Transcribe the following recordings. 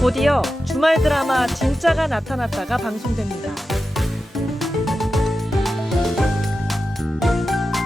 곧이어 주말 드라마 진짜가 나타났다가 방송됩니다.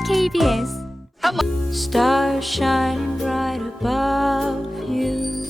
KBS Stars shining bright above you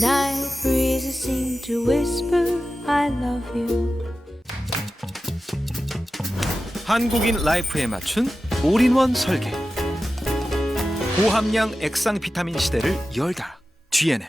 Night breezes seem to whisper I love you 한국인 라이프에 맞춘 올인원 설계 고함량 액상 비타민 시대를 열다 GNM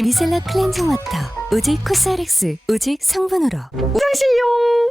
미셀라 클렌징 워터 오직 코스알엑스 오직 성분으로. 화장실용